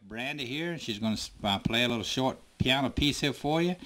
Brandie here. She's going to uh, play a little short piano piece here for you.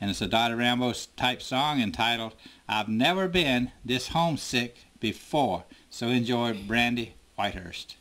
And it's a Dottie Rambo type song entitled, I've Never Been This Homesick Before. So enjoy Brandie Whitehurst.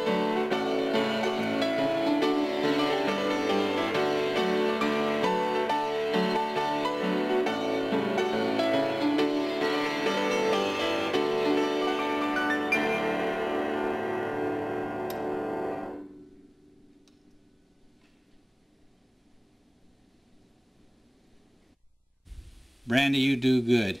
Brandie, you do good.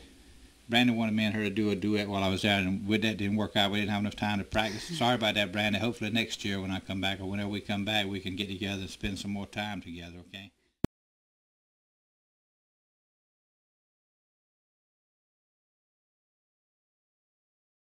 Brandie wanted me and her to do a duet while I was there, and with that didn't work out. We didn't have enough time to practice. Sorry about that, Brandie. Hopefully next year when I come back or whenever we come back, we can get together and spend some more time together, okay?